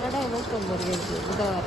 ಮಲ್ಕೊಂಡ್ಬರಿ ಹೇಳ್ತೀವಿ, ಬುಧವಾರ.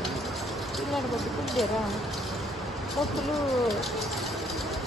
ಇಲ್ಲಾಡು ಬಂದು ಕುಂದೇರ ಮಕ್ಕಳು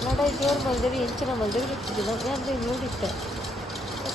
ನಡ ದೇವ್ರ ಮಲ್ದೇವಿ ಹೆಂಚಿನ ಮಲ್ದೇವಿ ಇರ್ತಿದ್ದಿಲ್ಲ ಅಂದರೆ ನೋಡಿತ್ತೆ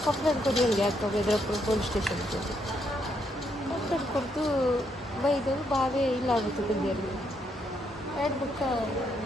ಕಂಪ್ಲೇಂಟ್ ಕೊಡಿ ಹೇಳಿ ಯಾಕೆ ಬೆದ್ರಪುರ ಪೊಲೀಸ್ ಸ್ಟೇಷನ್ ಕೊಟ್ಟು ಕಂಪ್ಲೇಂಟ್ ಕೊಡ್ತು ಬೈದು, ಬಾವೇ ಇಲ್ಲ ಆಗುತ್ತೆ ಕುಂದೇರಿ ಎರಡು ಬುಕ್ಕ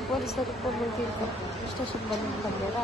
ಪೊಲೀಸರು ಫೋನ್ ಮಾಡ್ತಿರ್ತಾರೆ ಸ್ಟೇಷನ್ ಬಂದು ಬಂದೇರ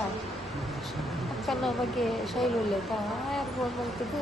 ಅಕ್ಕನ ಬಗ್ಗೆ ಶೈಲು ಉಳ್ಳೇತ ಯಾರು ಫೋನ್ ಮಾಡ್ತಿದ್ದು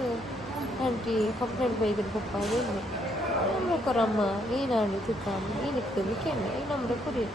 ಆಂಟಿ ಕಂಪ್ಲೇಂಟ್ ಬೈದ್ರು ಪಪ್ಪ ಏನು ನಮ್ಮ ಕೊರಮ್ಮ ಏನಾಡು ತಿಕ್ಕಮ್ಮ ಏನಿತ್ತು ಕೇಳಿ ನಮ್ಮದು ಕುರಿ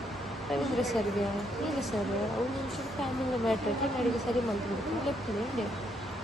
ರವೀಂದ್ರ ಸರ್ಗೆ ಇಲ್ಲ ಸರ್ ಅವ್ರು ಒಂಚೂರು ಫ್ಯಾಮಿಲಿ ಮ್ಯಾಟ್ರ್ ಅಡಿಗೆ ಸರಿ ಮಾಡ್ತಿದ್ರು ಲೆಪ್ಪದೆ ಹಿಂದೆ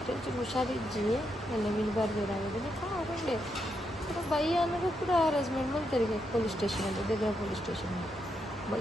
ಒಂಚೂರು ಹುಷಾರಿಜ್ಜಿ ಎಲ್ಲ ಮೀನು ಬರ್ದಿರಾಗಿದೆ ಕಾರಂಡೆ ಬಯ್ಯ ಅನ್ನೋದು ಕೂಡ ಅರೇಂಜ್ಮೆಂಟ್ ಮಾಡ್ತಾರೆ ಈಗ ಪೊಲೀಸ್ ಸ್ಟೇಷನಲ್ಲಿ ಬೆದ್ರ ಪೊಲೀಸ್ ಸ್ಟೇಷನ್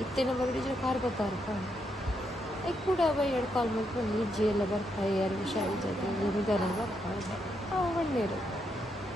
ಇತ್ತೇನೋ ಬರಡಿದ್ರೆ ಕಾರ್ ಬರ್ತಾರಪ್ಪ ಈಗ ಕೂಡ ಬೈ ಎರಡು ಕಾಲ್ ಮಾಡ್ಕೊಂಡು ಇಜ್ಜಿ ಎಲ್ಲ ಬರ್ತಾರೆ ಯಾರು ಹುಷಾರಿದ್ದದು ನಿಧಾನ ಬರ್ತಾರೆ ಅವು ಒಳ್ಳೆಯರು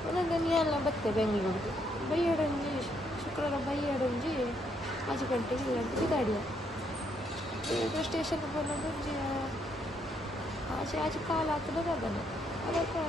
ಒಂದೊಂದು ನೀ ಎಲ್ಲ ಬತ್ತೆ ಬೆಂಗಳೂರಿಗೆ ಬೈಯಡಂಜಿ ಶುಕ್ರವಾರ ಬೈಯಡಂಜಿ ಆಚೆ ಗಂಟೆಗೆ ಇಲ್ಲ ಬಿದಾಡಿಯ ಇದು ಸ್ಟೇಷನ್ಗೆ ಬಂದೊಂದು ಆಚೆ ಆಚೆ ಕಾಲು ಹಾಕಿದಾಗ ಅದನ್ನು ಅದಕ್ಕೆ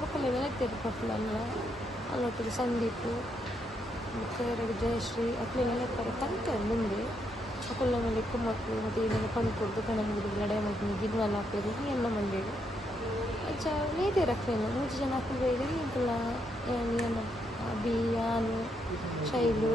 ಮಕ್ಕಳೆಲ್ಲ ಎತ್ತಿರು ಮಕ್ಕಳಲ್ಲ ಅಲ್ಲೊಟ್ಟಿಗೆ ಸಂದೀಪು ಮತ್ತು ಎರಡು ಜಯಶ್ರೀ ಅಕ್ಕಳೆಲ್ಲ ಎತ್ತಾರೆ ಕಂತಾರೆ ಮುಂದೆ ಅಕ್ಕಳ ಮೇಲೆ ಮಕ್ಕಳು ಮತ್ತು ಏನೆಲ್ಲ ಕಣ್ಣು ಕೊಡ್ದು ಕಣ ಮುಗಿದು ಲಡೆ ಮಗ್ನಿ ಗಿನ್ವಲ್ಲ ಹಾಕೋದು ಎಲ್ಲ ಮಂಡೇದು ಅಚ್ಚ ನೀತಿ ರಕ್ತೇನು ಮೂರು ಜನ ಹಾಕೊಂಡು ಇದ್ದೀವಿ ಇಂಕಲ್ಲ ಏನು ಅಬಿ ಯಾನು ಶೈಲು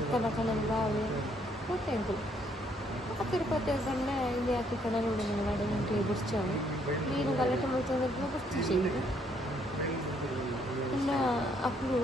ಅಕ್ಕನ ಕಣ್ಣನ ಬಾವೆ ಮತ್ತೆ ಅಂಕಲ್ ತಿರುಪತಿ ಕಣ್ಣೆ ಇಲ್ಲಿ ಹಾಕಿ ಕಣ ನೋಡಿ ಗಾಡಿ ಮಂಕ್ಲಿ ಬಿಡ್ಚಾವು ನೀನು ಗಲಾಟೆ ಮಾಡ್ತಂದ್ರೆ ಬರ್ತೀವಿ ಇಲ್ಲ ಅಕ್ಕಳು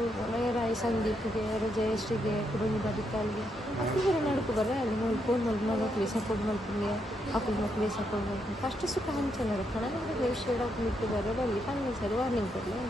ರಾಯ್ ಸಂದೀಪ್ಗೆ, ಜಯಶ್ರೀಗೆ ಕುಡುಂಬ ಬದುಕಲ್ಗೆ ಅಕ್ಕಳು ಬೇರೆ ನಡ್ಕು ಬರ ಅಲ್ಲಿ ಫೋನ್ ಮಾಡಿ ಮಕ್ಕಳಿಗೆ ಸಪೋರ್ಟ್ ಮಾಡ್ತೀನಿ ಅಕ್ಕಳು ಮಕ್ಕಳಿಗೆ ಸಪೋರ್ಟ್ ಮಾಡ್ತೀನಿ ಫಸ್ಟ್ ಸುಖ ಹಂಚನರು ಕಣ ವಿಷಯ ನಿಟ್ಟು ಬರೋ ಬರಲಿ ಕಣ್ಣು ಸರಿ ವಾರ್ನಿಂಗ್ ಕೊಡಲಿ.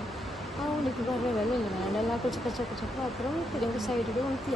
ಅವು ನಿಟ್ಟು ಬರೋ ಬೆಲ್ಲ ನಾನೆಲ್ಲ ಕುಚಕ ಚಕ ಚಕ ಹತ್ರ ಉಂಟಿದೆ ಸೈಡ್ಗೆ ಉಂಟ್ಲ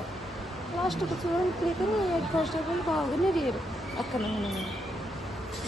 ಲಾಸ್ಟ್ ಕೂತು ಉಂಟ್ಲಿಕ್ಕೆ ಹೆಡ್ ಕಾನ್ಸ್ಟೇಬಲ್ ಬಾವಾಗ ನೆರಿಯರು. ಅಕ್ಕನ ಮನೆ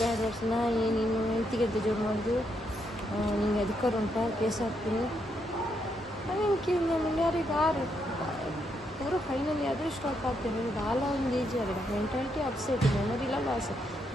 ಎರಡು ವರ್ಷ ನಾ ನೀನು ಹೆಂಡತಿಗೆದ್ದು ಜೋರು ಮಾಡಿದ್ರು ನಿಂಗೆ ಅಧಿಕಾರ ಉಂಟಾ, ಕೇಸ್ ಹಾಕ್ತೀನಿ. ಅದಕ್ಕೆ ಎಲ್ಲರಿಗೂ ಆರು ಅವರು ಫೈನಲಿ ಅದೇ ಸ್ಟಾಪ್ ಆಗ್ತಾರೆ ನನಗೆ ಆಲ ಒಂದು ಏಜ್ ಎರಡು ಮೆಂಟಾಲಿಟಿ ಅಪ್ಸೆಟ್ ಮೆಮೊರಿಲ ಲಾಸ್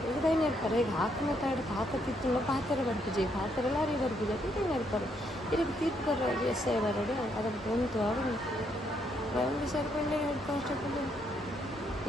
ಎಗ್ಡೈನ್ ಇರ್ತಾರೆ ಈಗ ಹಾಕಿ ಮಾತಾಡಿದ ಹಾಕತ್ತಿತ್ತಿಲ್ಲ ಪಾತ್ರ ಬರ್ಪಿಜಿ ಪಾತ್ರ ಲಾರಿ ಬರ್ಪಿಜಿ ಅದಕ್ಕೆ ಇರ್ತಾರೆ ಇದಕ್ಕೆ ತೀರ್ಪು ಬರೋದು ಎಸ್ ಐ ಬರೋದು ಅದಕ್ಕೆ ಬಂತು ಅವರು ಒಂದು ಸರ್ಪಂಡೆ ಹೆಡ್ ಕಾನ್ಸ್ಟೇಬಲ್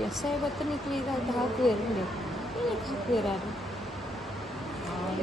ಎಸ್ ಐ ಬತ್ತ ನಿಕ್ಲಿ ಈಗ ಅದು ಹಾಕುವೇರು ನೀವು ಏನಕ್ಕೆ ಹಾಕುವೇರ ಅದು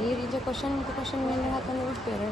ಈ ರೀತಿಯ ಕ್ವಶನ್ ಕ್ವಶನ್ ಮೇಲೆ ಹಾಕೊಂಡು ಬಿಡ್ತಾರೆ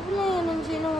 ಇಲ್ಲ ನಮ್ಗೆ ಏನೋ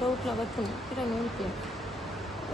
ಡೌಟ್ಲ ಬರ್ತೀನಿ ಇರೋನು ಹೇಳ್ತೀನಿ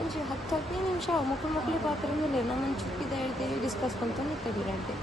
ಒಂಚೂರು ಹತ್ತು ಹದಿನೈದು ನಿಮಿಷ ಮಕ್ಕಳು ಪಾತ್ರ ಮೇಲೆ ನಮ್ಮ ಒಂಚೂರು ಇದ ಹೇಳ್ತೀವಿ ಡಿಸ್ಕಸ್ ಅಂತ ನಿಂತಿರಂತೆ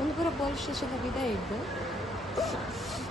ಒಂದು ಪೂರ ಪೊಲೀಸ್ ಸ್ಟೇಷನ್ಗೆ ಇದೇ ಇದ್ದು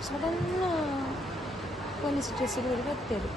ಸಡನ್ ಪೊಲೀಸ್ ಸ್ಟೇಷನ್ಗಳಿಗೆ ಬರ್ತೇವೆ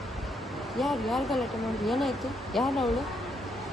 ಯಾರು ಯಾರು ಗಲಾಟೆ ಮಾಡಿದ್ರು? ಏನಾಯಿತು? ಯಾರು ಅವಳು?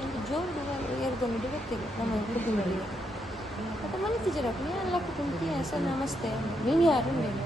ಒಂದು ಜೋರು ಏರ್ಗೊಂಡು ಗೊತ್ತಿಗೆ ನಮ್ಮ ಹುಡುಗಿ ಮನೆ ಮನಿತಿ ಮನಿತಿದ್ದೀರಪ್ಪ ನೀನು ಅಲ್ಲ ಕುಂತೀಯ ಸರ್ ನಮಸ್ತೆ. ನೀನು ಯಾರು? ನೀನು.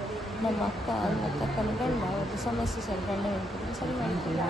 ನಮ್ಮ ಅಕ್ಕ ಮತ್ತು ಅಕ್ಕನ ಗಂಡ ಸಮಸ್ಯೆ ಸರಿ ಗಂಡ ಹೇಳ್ತಿದ್ರು. ಸರಿ ಮಾಡ್ತೀನಿ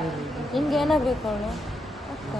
ನಿಮ್ಗೆ ಏನಾಗಬೇಕು ಅವಳು? ಅಕ್ಕ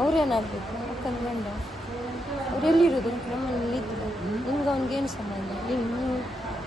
ಅವ್ರೇನಾಗಬೇಕು ಅಕ್ಕನ ಗಂಡ, ಅವ್ರು ಎಲ್ಲಿರೋದು? ನಮ್ಮಲ್ಲಿ ಇದ್ರು. ನಿಮ್ಗೆ ಅವ್ನಿಗೇನು ಸಂಬಂಧ? ನೀನು ನೀವು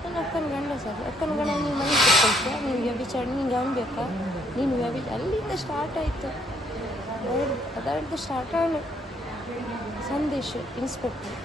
ನನ್ನ ಅಕ್ಕನ ಗಂಡ ಸರ್. ಅಕ್ಕನ ಗಂಡ ನೀವು ಮನೆ ಕೊಡ್ತೀಯ ನೀವು ವ್ಯಭಿಚಾರ, ನಿಂಗೆ ಅವ್ನು ಬೇಕಾ? ನೀನು ವ್ಯಭಿ ಅಲ್ಲಿಂದ ಸ್ಟಾರ್ಟ್ ಆಯಿತು. ಅದಾಡ್ದು ಸ್ಟಾರ್ಟ್ ಆಳು ಸಂದೇಶ್ ಇನ್ಸ್ಪೆಕ್ಟ್ರ್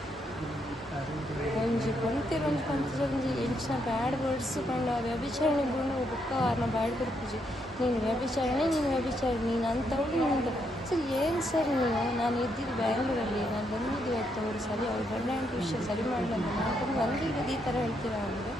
ಒಂಜಿ ಕೊಂತಿರ ಒಂಜಿ ಕೊಂತಿರ ಒಂಜಿ ಎಂಚಿನ ಬ್ಯಾಡ್ ವರ್ಡ್ಸ್ ಪಂಡ ವ್ಯಭಿಚಾರಣೆ ಗುಣ ಬುಕ್ಕ ಅವ್ರನ್ನ ಬ್ಯಾಡ್ ಕೊಡ್ತೀವಿ ನೀನು ವ್ಯಭಿಚಾರಣೆ ನೀನು ವ್ಯಭಿಚಾರಣೆ, ನೀನು ಅಂತವಳು ನಿಂದು ಸರಿ ಏನು ಸರ್ ನೀವು ನಾನು ಇದ್ದಿದ್ದು ಬ್ಯಾಂಗ್ಳೂರಲ್ಲಿ, ನಾನು ಬಂದಿದ್ದು ಇವತ್ತು ಅವ್ರು ಸರಿ ಅವ್ರು ಗಂಡ ಅಂತ ವಿಷಯ ಸರಿ ಮಾಡಲಿಲ್ಲ, ನಾನು ಬಂದಿದ್ದು ಈ ಥರ ಹೇಳ್ತೀರಾ ಅಂದರೆ,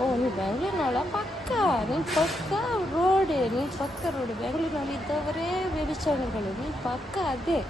ಓ ನೀವು ಬ್ಯಾಂಗ್ಳೂರಿನವಳ? ಪಕ್ಕ, ನೀನು ಪಕ್ಕ ರೋಡೇ, ನೀನು ಪಕ್ಕ ರೋಡ್. ಬೆಂಗಳೂರಿನಲ್ಲಿ ಇದ್ದವರೇ ವ್ಯಭಿಚಾರಣೆಗಳು, ನೀನು ಪಕ್ಕ ಅದೇ.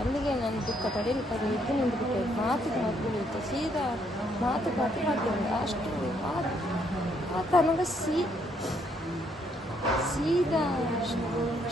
ಅಲ್ಲಿಗೆ ನನ್ನ ದುಃಖ ತಡೆಯಲಿಕ್ಕೆ ಇದ್ದು ನಿಂತುಬಿಟ್ಟೆ. ಮಾತು ಬೆಳೆಯುತ್ತೆ ಸೀದಾ ಮಾತು ಮಾತು ಮಾಡಿದ ಅಷ್ಟು ಆ ನನಗೆ ಸೀ ಸೀದಾ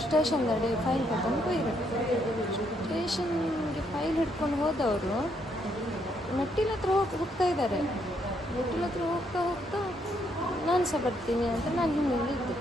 ಸ್ಟೇಷನ್ ದಡೆ ಫೈಲ್ ಹಿಡ್ಕೊಂಡು ಹೋಗಿರು ಸ್ಟೇಷನ್ಗೆ ಫೈಲ್ ಹಿಡ್ಕೊಂಡು ಹೋದವರು ಮೆಟ್ಟಿಲ ಹತ್ರ ಹೋಗಿ, ಹೋಗ್ತಾ ಇದ್ದಾರೆ. ಮೆಟ್ಟಿಲ ಹತ್ರ ಹೋಗ್ತಾ ಹೋಗ್ತಾ, ನಾನು ಸಹ ಬರ್ತೀನಿ ಅಂತ ನಾನು ಹಿಂದೆ ಇದ್ದೆ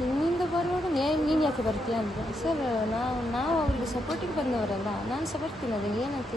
ಹಿಂದಿಂದ ಬರುವಾಗ ನೇ ನೀನು ಯಾಕೆ ಬರ್ತೀಯ ಅಂತ. ಸರ್, ನಾವು ನಾವು ಅವರಿಗೆ ಸಪೋರ್ಟಿಗೆ ಬಂದವರಲ್ಲ, ನಾನು ಸಹ ಬರ್ತೀನಿ ಅದಕ್ಕೆ ಏನಂತ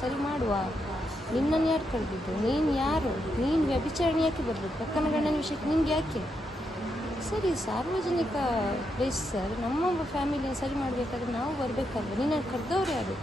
ಸರಿ ಮಾಡುವ. ನಿನ್ನನ್ನು ಯಾರು ಕರೆದಿದ್ದು? ನೀನು ಯಾರು? ನೀನು ವ್ಯಭಿಚಾರಣೆ ಯಾಕೆ ಬರಬೇಕು? ಪಕ್ಕನ ಗಂಡನ ವಿಷಯಕ್ಕೆ ನಿಂಗೆ ಯಾಕೆ? ಸರಿ, ಸಾರ್ವಜನಿಕ ಪ್ಲೇಸ್ ಸರ್ ನಮ್ಮ ಫ್ಯಾಮಿಲಿಯನ್ನು ಸರಿ ಮಾಡಬೇಕಾದ್ರೆ ನಾವು ಬರಬೇಕಲ್ವ ನಿನ್ನ ಕರೆದವ್ರು ಯಾರು?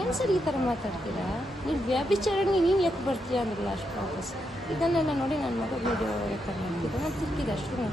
ಏನು ಸರ್ ಈ ಥರ ಮಾತಾಡ್ತೀರಾ? ನೀವು ವ್ಯಭಿಚಾರಣೆ, ನೀನು ಯಾಕೆ ಬರ್ತೀಯ ಅಂದ್ರಲ್ಲ ಅಷ್ಟು ವಾಪಸ್ ಇದನ್ನೆಲ್ಲ ನೋಡಿ ನನ್ನ ಮಗ ವಿಡಿಯೋ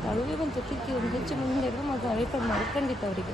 ಅಂತ. ಅಳುವೆ ಬಂತು ಕಿಕ್ಕಿ ಹೆಜ್ಜೆ ಮುಂದೆ ಇರೋ ಮಗ ರೆಕಾರ್ಡ್ ಮಾಡಿ ಖಂಡಿತ ಅವರಿಗೆ.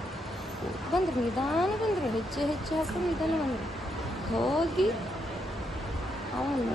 ಬಂದರು ನಿಧಾನ ಬಂದರು ಹೆಚ್ಚು ಹೆಚ್ಚು ಹಾಕೊಂಡು ನಿಧಾನ ಬಂದರು. ಹೋಗಿ ಅವನು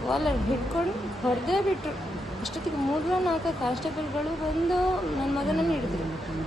ಕಾಲರ್ ಹಿಡ್ಕೊಂಡು ಹೊಡೆದೇ ಬಿಟ್ಟರು ಅಷ್ಟೊತ್ತಿಗೆ ಮೂರು ನಾಲ್ಕು ಕಾನ್ಸ್ಟೇಬಲ್ಗಳು ಬಂದು ನನ್ನ ಮಗನನ್ನು ಹಿಡಿದ್ರು.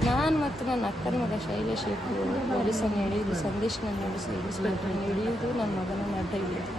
ನಾನು ಮತ್ತು ನನ್ನ ಅಕ್ಕನ ಮಗ ಶೈಲೇಶ್ ಇಟ್ಟು ಪೊಲೀಸನ್ನು ಹಿಡಿಯೋದು ಸಂದೇಶನ ನಡೆಸಿ ಇನ್ಸ್ಪೆಕ್ಟರ್ನ ಹಿಡಿಯೋದು ನನ್ನ ಮಗನನ್ನು ಅಡ್ಡ ಹಿಡಿಯೋದು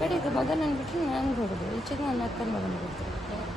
ಕಡೆಗೆ ಮಗನನ್ನು ಬಿಟ್ಟರೆ ನಾನು ಹೊಡೆದು, ಈಚೆಗೆ ನನ್ನ ಅಕ್ಕನ ಮಗನ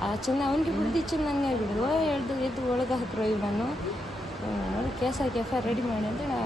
ಬಿಡ್ತು ಚಿನ್ನ, ಅವನಿಗೆ ಬಿಡ್ದು ಚಿನ್ನ ನನಗೆ ಬಿಡೋದು ಎದ್ದು ಎದ್ದು ಒಳಗೆ ಹಾಕ್ರೋ ಇವನು. ನೋಡಿ ಹಾಕಿ ಎಫ್ ಆರ್ ರೆಡಿ ಮಾಡಿ ಅಂತೇಳಿ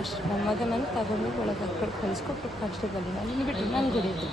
ಅಷ್ಟು ನನ್ನ ಮಗನನ್ನು ತಗೊಂಡು ಒಳಗೆ ಹಾಕ್ಬಿಟ್ಟು ಕಳಿಸ್ಕೊಟ್ಟು ಕಾನ್ಸ್ಟೇಬಲ್ ಅಲ್ಲಿ ಬಿಟ್ಟು ನನಗೆ ಹಿಡಿಯೋದು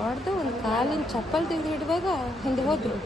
ಹೊಡೆದು ಒಂದು ಕಾಲಿನ ಚಪ್ಪಲ್ ತೆಗೆದು ಇಡುವಾಗ ಹಿಂದೆ ಹೋದ್ರು.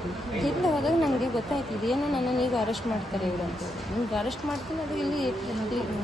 ಹಿಂದೆ ಹೋದಾಗ ನನಗೆ ಗೊತ್ತಾಯ್ತು, ಇದೇನೋ ನನ್ನನ್ನು ಈಗ ಅರೆಸ್ಟ್ ಮಾಡ್ತಾರೆ ಇವರು ಅಂತ. ನಿಮ್ಗೆ ಅರೆಸ್ಟ್ ಮಾಡ್ತೀನಿ, ಅದು ಇಲ್ಲಿ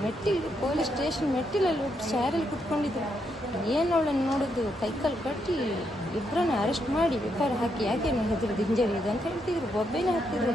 ಮೆಟ್ಟಿ ಪೊಲೀಸ್ ಸ್ಟೇಷನ್ ಮೆಟ್ಟಿಲಲ್ಲಿ ಒಟ್ಟು ಸ್ಯಾರಲ್ಲಿ ಕುತ್ಕೊಂಡಿದ್ರು. ಏನು ಅವಳನ್ನು ನೋಡೋದು? ಕೈಕಾಲು ಕಟ್ಟಿ ಇಬ್ಬರನ್ನ ಅರೆಸ್ಟ್ ಮಾಡಿ ಬೇಕಾದ್ರೆ ಹಾಕಿ ಯಾಕೆ ನನ್ನ ಹೆದರಿದ್ದು ಇಂಜರಿ ಇದೆ ಅಂತ ಹೇಳ್ತಿದ್ರು, ಬೊಬ್ಬೆನೇ ಹಾಕ್ತಿದ್ರು.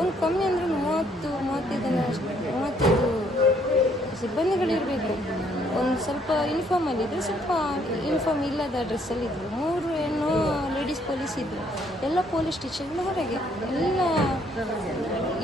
ಒಂದು ಕಮ್ಮಿ ಅಂದ್ರೆ ಮೂವತ್ತು, ಮೂವತ್ತೈದು ಮೂವತ್ತೈದು ಸಿಬ್ಬಂದಿಗಳಿರಬೇಕು. ಒಂದು ಸ್ವಲ್ಪ ಯೂನಿಫಾರ್ಮಲ್ಲಿ ಇದ್ದರು ಸ್ವಲ್ಪ ಯೂನಿಫಾರ್ಮ್ ಇಲ್ಲದ ಡ್ರೆಸ್ಸಲ್ಲಿ ಇದ್ದರು ಮೂರು ಹೆಣ್ಣು ಲೇಡೀಸ್ ಪೊಲೀಸ್ ಇದ್ದರು ಎಲ್ಲ ಪೊಲೀಸ್ ಸ್ಟೇಷನ್ ಹೊರಗೆ. ಎಲ್ಲ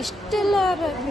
ಇಷ್ಟೆಲ್ಲ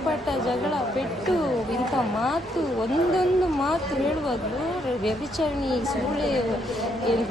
ಪಟ್ಟ ಜಗಳ, ಪೆಟ್ಟು, ಇಂಥ ಮಾತು, ಒಂದೊಂದು ಮಾತು ಹೇಳುವಾಗಲೂ ವ್ಯಭಿಚಾರಣಿ ಸೂಳೆ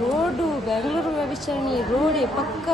ರೋಡು, ಬೆಂಗಳೂರು ವ್ಯಭಿಚಾರಣಿ, ರೋಡೆ ಪಕ್ಕ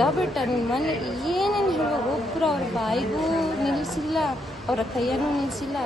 ಯಾಬೇಟ ನಿಮ್ಮ ಮನೆ, ಏನೇನು ಹೇಳುವಾಗ ಒಬ್ಬರು ಅವ್ರ ಬಾಯಿಗೂ ನಿಲ್ಲಿಸಿಲ್ಲ, ಅವರ ಕೈಯನ್ನು ನಿಲ್ಲಿಸಿಲ್ಲ.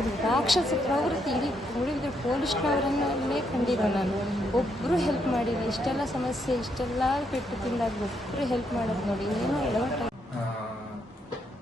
ಒಂದು ರಾಕ್ಷಸ ಪ್ರವೃತ್ತಿ ಇಡೀ ಉಳಿದ ಪೊಲೀಸ್ನವರನ್ನೇ ಕಂಡಿದ್ದೆ ನಾನು. ಒಬ್ಬರು ಹೆಲ್ಪ್ ಮಾಡಿಲ್ಲ. ಇಷ್ಟೆಲ್ಲ ಸಮಸ್ಯೆ, ಇಷ್ಟೆಲ್ಲ ಪೆಟ್ಟು ತಿಂದಾಗ ಒಬ್ಬರು ಹೆಲ್ಪ್ ಮಾಡೋದು ನೋಡಿ. ಏನೋ ಎಡವಟ್ಟ.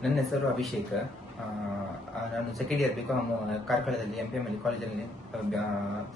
ನನ್ನ ಹೆಸರು ಅಭಿಷೇಕ್. ನಾನು ಸೆಕೆಂಡ್ ಇಯರ್ ಬಿ ಕಾಮ್ ಕಾರ್ಕಳದಲ್ಲಿ ಎಂ ಪಿ ಎಂ ಅಲ್ಲಿ ಕಾಲೇಜಲ್ಲಿ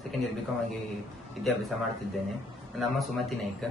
ಸೆಕೆಂಡ್ ಇಯರ್ ಬಿ ಕಾಮ್ ಆಗಿ ವಿದ್ಯಾಭ್ಯಾಸ ಮಾಡ್ತಿದ್ದೇನೆ. ನನ್ನ ಅಮ್ಮ ಸುಮತಿ ನಾಯ್ಕ.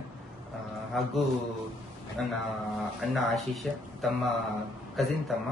ಹಾಗೂ ನನ್ನ ಅಣ್ಣ ಆಶೀಷ್, ತಮ್ಮ ಕಸಿನ್ ತಮ್ಮ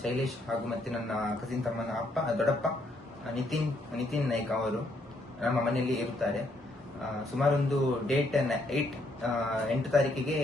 ಶೈಲೇಶ್ ಹಾಗೂ ಮತ್ತೆ ನನ್ನ ಕಸಿನ್ ತಮ್ಮನ ಅಪ್ಪ, ದೊಡ್ಡಪ್ಪ, ನಿತಿನ್ ನಿತಿನ್ ನಾಯ್ಕ ಅವರು ನಮ್ಮ ಮನೆಯಲ್ಲಿ ಇರುತ್ತಾರೆ. ಸುಮಾರೊಂದು ಡೇಟ್ ಏಟ್ ಎಂಟು ತಾರೀಕಿಗೆ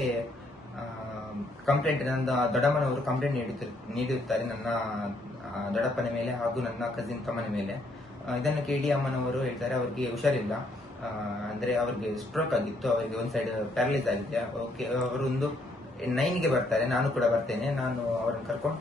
ಕಂಪ್ಲೇಂಟ್ ನನ್ನ ದೊಡ್ಡಮ್ಮನವರು ಕಂಪ್ಲೇಂಟ್ ನೀಡುತ್ತಾರೆ, ನೀಡಿರುತ್ತಾರೆ ನನ್ನ ದೊಡ್ಡಪ್ಪನ ಮೇಲೆ ಹಾಗೂ ನನ್ನ ಕಸಿನ್ ತಮ್ಮನ ಮೇಲೆ. ಇದನ್ನು ಕೆ ಡಿ ಅಮ್ಮನವರು ಹೇಳ್ತಾರೆ, ಅವರಿಗೆ ಹುಷಾರಿಲ್ಲ. ಅಂದ್ರೆ ಅವರಿಗೆ ಸ್ಟ್ರೋಕ್ ಆಗಿತ್ತು, ಅವರಿಗೆ ಒಂದ್ ಸೈಡ್ ಪ್ಯಾರಲೈಸ್ ಆಗಿದೆ ಓಕೆ ಅವರು ಒಂದು ನೈನ್ಗೆ ಬರ್ತಾರೆ, ನಾನು ಕೂಡ ಬರ್ತೇನೆ, ನಾನು ಅವರನ್ನು ಕರ್ಕೊಂಡು